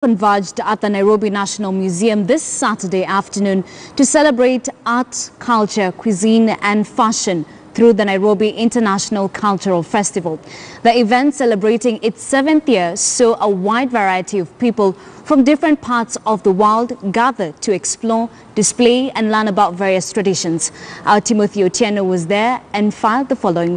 converged at the Nairobi National Museum this Saturday afternoon to celebrate art, culture, cuisine and fashion through the Nairobi International Cultural Festival. The event celebrating its seventh year saw a wide variety of people from different parts of the world gather to explore, display and learn about various traditions. Our Timothy Otieno was there and filed the following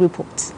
report.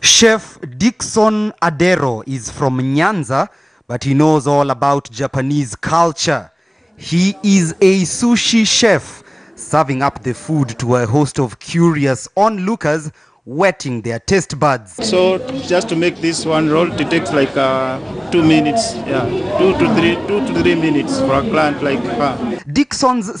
Chef Dixon Adero is from Nyanza, but he knows all about Japanese culture. He is a sushi chef, serving up the food to a host of curious onlookers, whetting their taste buds. So just to make this one roll, it takes like uh, two minutes. Yeah, two to three, two to three minutes for a client like her. Dixon's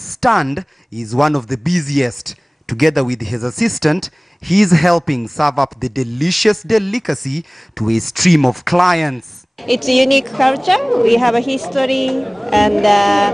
stand is one of the busiest. Together with his assistant, he is helping serve up the delicious delicacy to a stream of clients. It's a unique culture. We have a history and uh,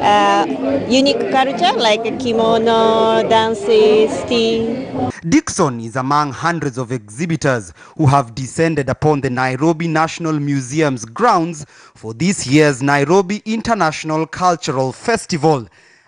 uh, unique culture like kimono, dances, tea. Dixon is among hundreds of exhibitors who have descended upon the Nairobi National Museum's grounds for this year's Nairobi International Cultural Festival,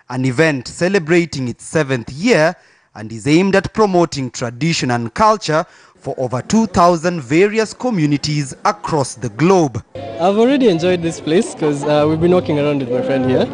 an event celebrating its seventh year and is aimed at promoting tradition and culture for over 2,000 various communities across the globe. I've already enjoyed this place because uh, we've been walking around with my friend here.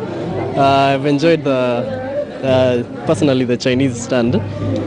Uh, I've enjoyed the uh, personally the Chinese stand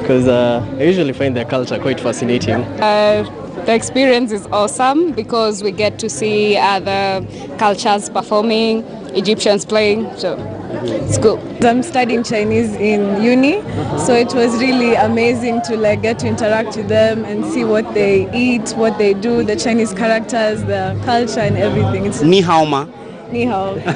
because uh, I usually find their culture quite fascinating. Uh, the experience is awesome because we get to see other cultures performing, Egyptians playing, so it's cool. I'm studying Chinese in uni, so it was really amazing to like get to interact with them and see what they eat, what they do, the Chinese characters, the culture and everything. It's Ni hao ma. ni hao.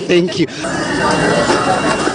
Thank you.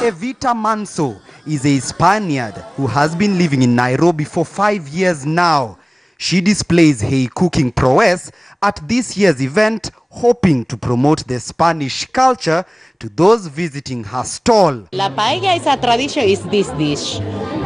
Evita Manso is a Spaniard who has been living in Nairobi for five years now. She displays her cooking prowess at this year's event, hoping to promote the Spanish culture to those visiting her stall. La paella is a tradition, is this dish.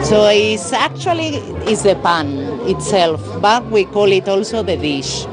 So it's actually it's the pan itself, but we call it also the dish.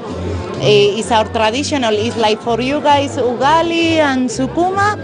Eh, It's our traditional, it's like for you guys ugali and sukuma.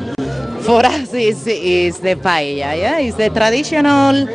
For us is is the paella, yeah? It's the traditional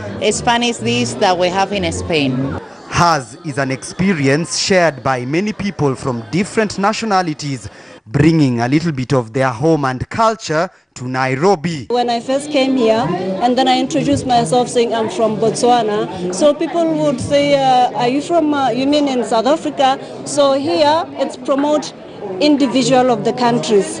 Spanish dish that we have in Spain. Hers is an experience shared by many people from different nationalities, bringing a little bit of their home and culture to Nairobi. When I first came here, and then I introduced myself saying I'm from Botswana, so people would say, uh, "Are you from? Uh, you mean in South Africa?" So here it's promote individual of the countries.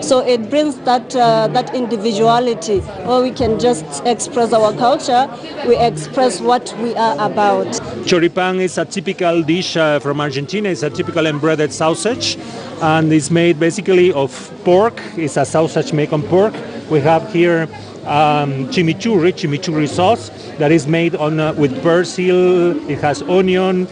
So it brings that uh, that individuality, where we can just express our culture, we express what we are about. Choripan is a typical dish uh, from Argentina. It's a typical embroidered sausage, and it's made basically of pork. It's a sausage made on pork. We have here um, chimichurri, chimichurri sauce that is made on uh, with basil. It has onion,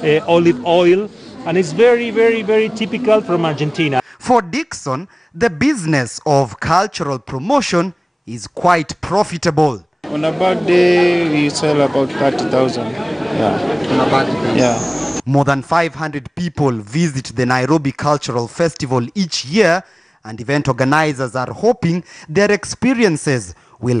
uh, olive oil, and it's very, very, very typical from Argentina. For Dixon, the business of cultural promotion is quite profitable. On a bad day, we sell about 30,000. Yeah. On a bad day? Yeah. More than 500 people visit the Nairobi Cultural Festival each year, and event organizers are hoping their experiences will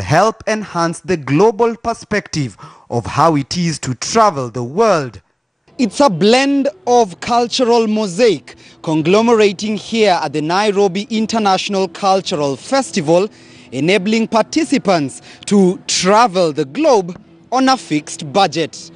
help enhance the global perspective of how it is to travel the world. It's a blend of cultural mosaic conglomerating here at the Nairobi International Cultural Festival, enabling participants to travel the globe on a fixed budget.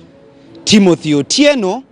Timothy Otieno,